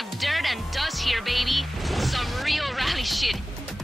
of dirt and dust here, baby. Some real rally shit.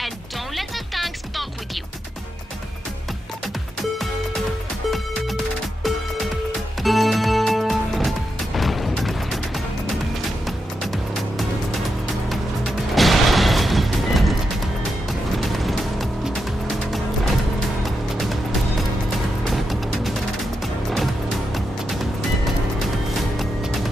And don't let the tanks fuck with you.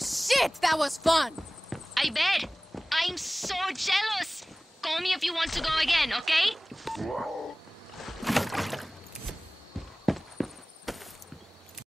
Shit, that was fun! I bet. I'm so jealous. Call me if you want to go again, okay?